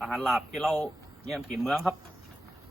อาหารหลาบที่เราเยี่ยมกินเมืองครับ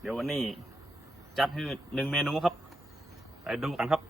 เดี๋ยววันนี้จัดให้หนึ่งเมนูครับ ไปดูกันครับ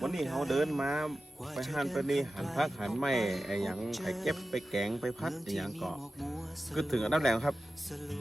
วันนี้เขาเดินมาไปหันไปนี่หันพักหันไม่ไอ้หยังไปเก็บไปแกงไปพัดไอ้หยังเก็คือถึงอันดับแรกครับ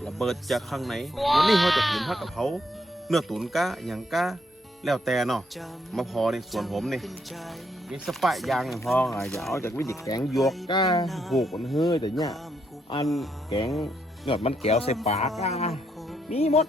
ระเบิดจากข้างในวันนี้เขาจะกินผัดกะเพราเนื้อตุ๋นก้าหยังก้าแล้วแต่เนาะมาพอในส่วนผมนี่มีสปะยางอย่างพออะจะเอาจากวิธีแกงหยวกก้าผูกมันเฮ้ยแต่เนี่ยอันแกงเนื้อมันแก้วใส่ปากก้ามีหมด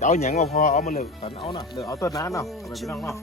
จะเอาหยังมาพอเอามาเลยสันเอาเนาะเดี๋ยวเอาต้นน้ำเนาะเอาไปพี่น้องเนาะ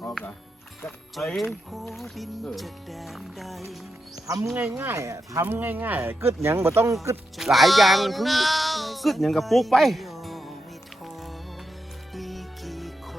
เอากะจะใช้เออทำง่ายๆอะทำง่ายๆอะกึดหยังบ่ต้องกึดหลายอย่างคือกึดหยังกับปลูกไป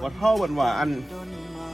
บ่เท่ากันว่าอัน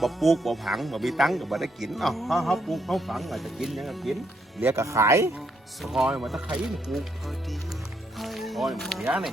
บ่ปลูกบ่ผังบ่มีตังค์ก็บ่ได้กินเนาะเฮาเฮาปลูกเฮาฝังก็จะกินหยังก็กินเหลือก็ขายพอยมันตะไคร้นี่ปลูกพอยมันเสียนี่เสียกล้วยก็อยู่หิมนี่เขามันเสียนี่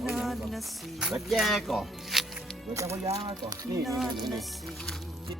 เอาหยังก็แล้วแย่ก่อนเดี๋ยวจะพยาก่อนนี่นี่นี่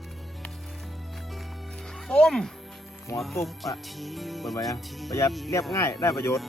ต้มหัวตุบอะเป็นไงอะประหยัดเรียบง่ายได้ประโยชน์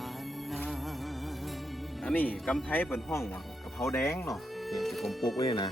อันนี้กำไทยเป็นห้องว่ะกะเพราแดงเนาะนี่ที่ผมปลูกไว้นี่นะ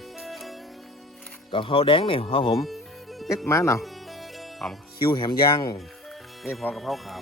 กะเพราแดงนี่ครับผมเอ็ดมาเนาะหอมคิวแหมย่างนี่พอกะเพราขาว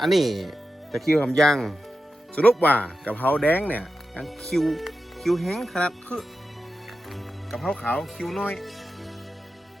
อันนี้จะคิวแหมย่างสรุปว่ากะเพราแดงเนี่ยยังคิวคิวแห้งขนาดคือกะเพราขาวคิวน้อย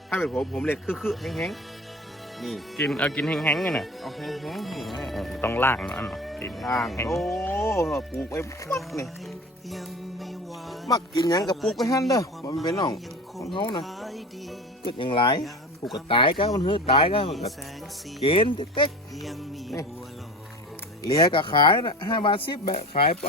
ถ้าเป็นผมผมเล็ดคือคือแห้งๆนี่กินเอากินแห้งๆกันน่ะเอาแห้งๆนี่แม่เออต้องล่างอันเนาะกินต่างแห้งโอ้ปลูกไว้มักนี่มักกินหยังกับปลูกไปหั่นเด้อมันเป็นน้องของเฮานะกึดอย่างหลาย ผูกก็ตายก็มันเฮือตายก็มันก็กินเต๊กๆนี่เหลือก็ขายนะห้าบาทสิบแบบขายไป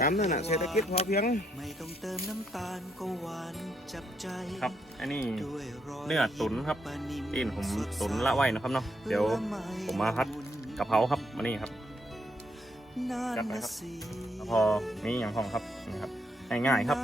ตามนั่นน่ะเศรษฐกิจพอเพียงไม่ต้องเติมน้ำตาลก็หวานจับใจครับ อันนี้เนื้อตุ๋นครับปลานิ่ที่ผมตุ๋นละไว้นะครับเนาะเดี๋ยวผมมาพัดกะเพราครับมานี่ครับจัดไปครับพอนี่อย่างพองครับนี่ครับง่ายๆครับ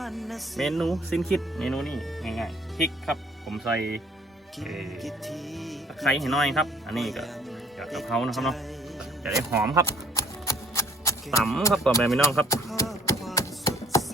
เมนูสิ้นคิดเมนูนี่ง่ายๆพริกครับ ผมใส่เอ่อตะไคร้ให้หน้อยครับ อันนี้ก็กับกะเพรานะครับเนาะจะได้หอมครับตำครับกับแม่พี่น้องครับความสดใส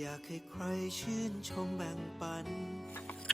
อยากให้ใครชื่นชมแบ่งปัน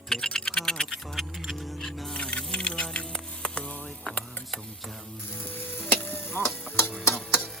เก็บภาพฝันเมืองนานนิรันดร์ร้อยความทรงจำ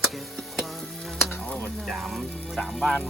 เก็บความงามโอ้จามสามบ้าน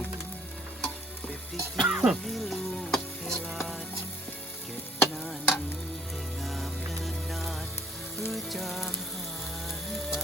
จางหายไป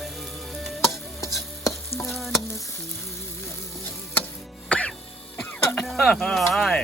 นั่นนะสิเฮ้ย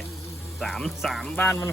สามสามบ้านมัน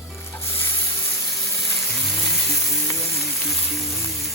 กี่เดือนกี่ปี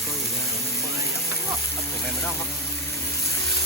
ก็ยังไม่ครับผมแม่พี่น้องครับ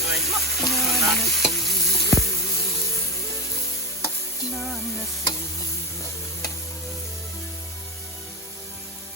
เลยนั่นนะสินั่นนะสิ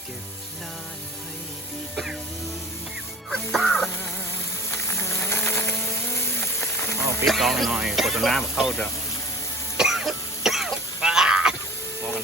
เก็บนานให้ เอาปิดกล้องหน่อยโฆษณาเข้าจะพอกัน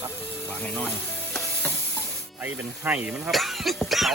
ครับวางหน่อยไอเป็นไห่มันครับเขา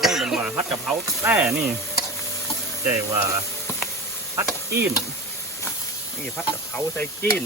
ไม่เป็นว่าพัดกะเพราแต่นี่เจว่าพัดจีนนี่พัดกะเพราใส่จีน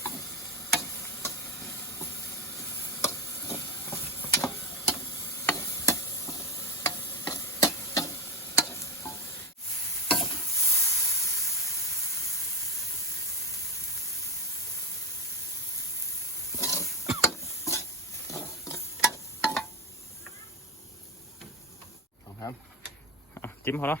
จิ้มเขาเนาะ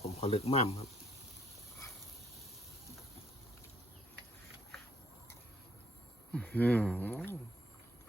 ผมขอลึกม่ามครับ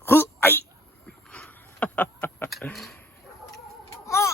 คืฮไอม่อ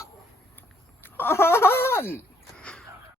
น